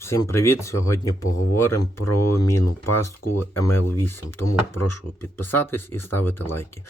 Всім привіт! Сьогодні поговоримо про міну пастку ML8. Тому прошу підписатись і ставити лайки.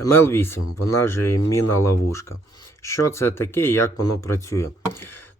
ML8, вона же міна ловушка. Що це таке і як воно працює?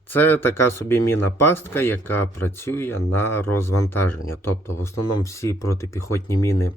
Це така собі міна пастка, яка працює на розвантаження. Тобто, в основному всі протипіхотні міни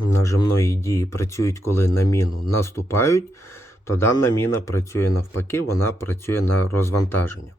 нажимної дії працюють, коли на міну наступають, то дана міна працює навпаки, вона працює на розвантаження.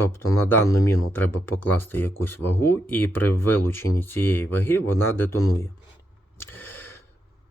Тобто на дану міну треба покласти якусь вагу, і при вилученні цієї ваги вона детонує.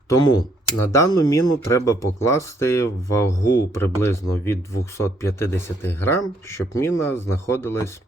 Тому на дану міну треба покласти вагу приблизно від 250 грам, щоб міна знаходилась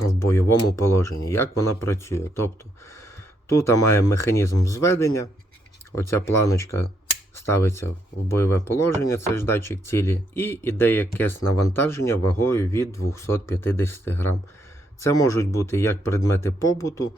в бойовому положенні. Як вона працює? Тобто тут має механізм зведення. Оця планочка ставиться в бойове положення, це ж датчик цілі, і іде якесь навантаження вагою від 250 грам. Це можуть бути як предмети побуту,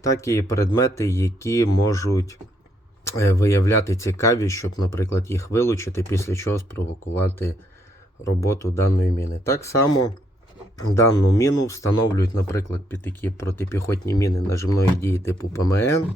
так і предмети, які можуть е, виявляти цікавість, щоб, наприклад, їх вилучити, після чого спровокувати роботу даної міни. Так само дану міну встановлюють, наприклад, під такі протипіхотні міни нажимної дії типу ПМН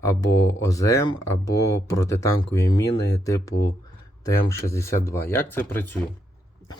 або ОЗМ, або протитанкові міни типу ТМ-62. Як це працює?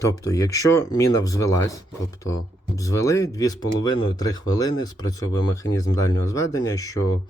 Тобто, якщо міна взвелась, тобто взвели 2,5-3 хвилини, спрацьовує механізм дальнього зведення, що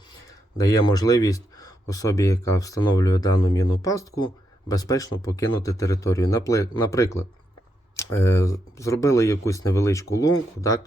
дає можливість особі, яка встановлює дану міну пастку, безпечно покинути територію. Наприклад, е, зробили якусь невеличку лунку, так,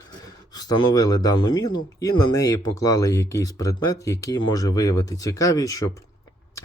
встановили дану міну і на неї поклали якийсь предмет, який може виявити цікавість, щоб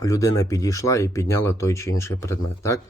людина підійшла і підняла той чи інший предмет. Так?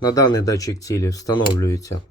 На даний датчик цілі встановлюється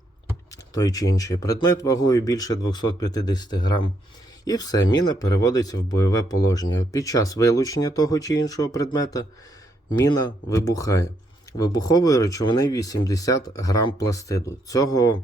той чи інший предмет вагою більше 250 грам. І все, міна переводиться в бойове положення. Під час вилучення того чи іншого предмета міна вибухає. Вибухової речовини 80 грам пластиду. Цього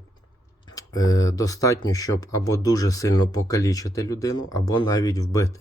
достатньо, щоб або дуже сильно покалічити людину, або навіть вбити.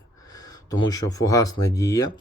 Тому що фугасна дія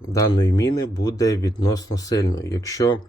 даної міни буде відносно сильною. Якщо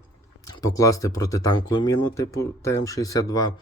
покласти протитанкову міну типу ТМ-62,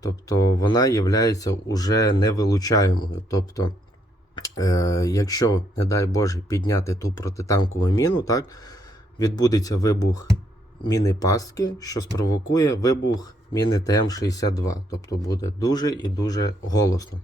тобто вона є уже невилучаємою. Тобто, е, якщо, не дай Боже, підняти ту протитанкову міну, так, відбудеться вибух міни пастки, що спровокує вибух міни ТМ-62. Тобто буде дуже і дуже голосно.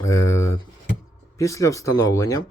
Е, Після встановлення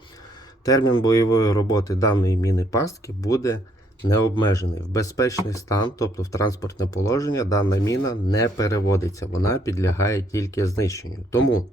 термін бойової роботи даної міни пастки буде необмежений. В безпечний стан, тобто в транспортне положення, дана міна не переводиться, вона підлягає тільки знищенню. Тому,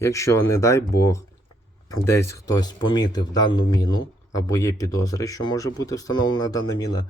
якщо, не дай Бог, десь хтось помітив дану міну, або є підозри, що може бути встановлена дана міна,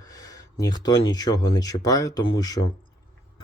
ніхто нічого не чіпає, тому що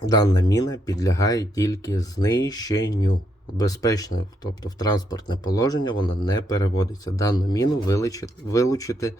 дана міна підлягає тільки знищенню. Безпечно, тобто в транспортне положення вона не переводиться. Дану міну вилучити, вилучити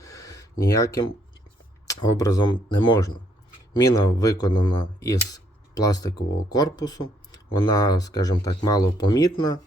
ніяким образом не можна. Міна виконана із пластикового корпусу, вона, скажімо так, мало помітна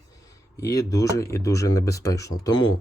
і дуже і дуже небезпечна. Тому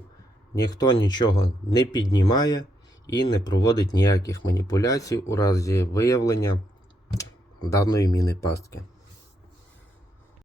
ніхто нічого не піднімає і не проводить ніяких маніпуляцій у разі виявлення даної міни пастки.